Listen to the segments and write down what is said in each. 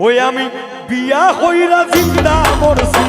ওই আমি বিয়া হইরা জিন্দা মরছি,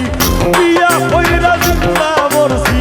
বিয়া হইরা জিন্দা মরছি,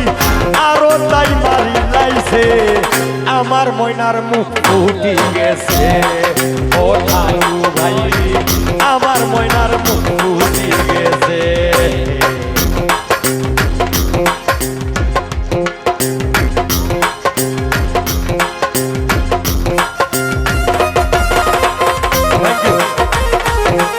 আরও তাই মারি লাইছে, আমার ময়নার মুখ ফুটি গেছে। ও ভাই, আমার ময়নার মুখ ফুটি গেছে।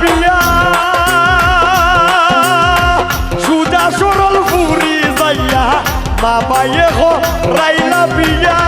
পিয়া সুজা সরল ফুরি যাইয়া মা বাইয়ে রাইলা পিয়া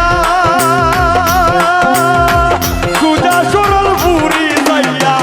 সুজা সরল ফুরি যাইয়া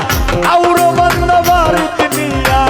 আউর বান্দা বাড়িতে নিয়া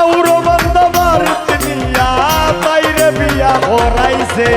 আউর বান্দা বাড়িতে নিয়া তাইরে বিয়া হরাইছে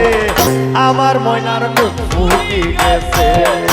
আমার ময়নার মুখ ফুটি গেছে ও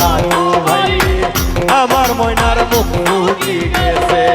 কালু ভাই আমার ময়নার মুখ গেছে।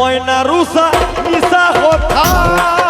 ময়না রুসা নিসা কথা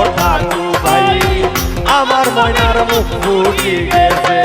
ও ঠাকু ভাই আমার ময়নার মুখ ফুটি গেছে।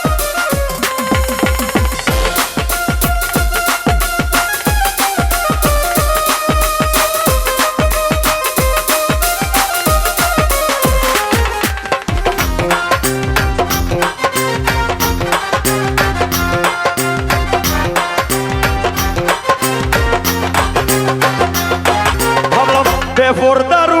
বেফরদারু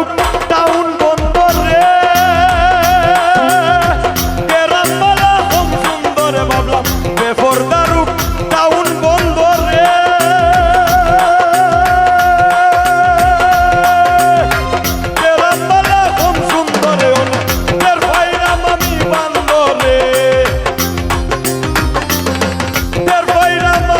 টাউন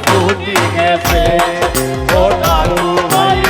ফুটি গেছে ও দাদু ভাই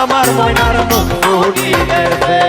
আমার ময়নার মুখ ফুটি গেছে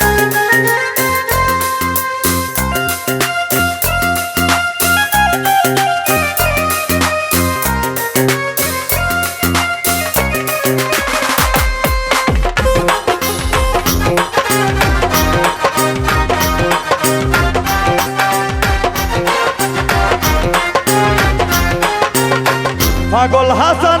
পাগল হাসান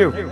you.